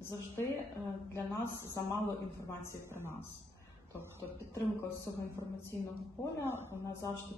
завжди е, для нас замало інформації про нас. Тобто підтримка цього інформаційного поля вона завжди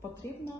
потрібна,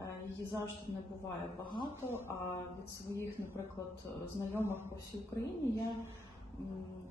е, її завжди не буває багато. А від своїх, наприклад, знайомих по всій Україні я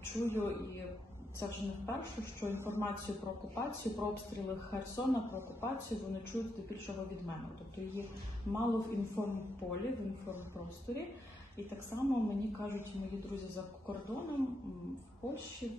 чую і це вже не вперше, що інформацію про окупацію, про обстріли Херсона, про окупацію вони чують здебільшого від мене. Тобто її мало в інформполі, в інформпросторі. І так само мені кажуть мої друзі за кордоном в Польщі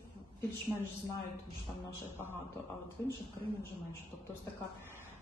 більш-менш знають, тому що там наших багато, а от в інших країнах вже менше. Тобто ось така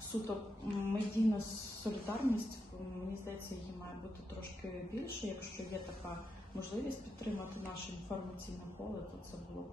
суто медійна солідарність, мені здається, її має бути трошки більше. Якщо є така можливість підтримати наше інформаційне поле, то це було б.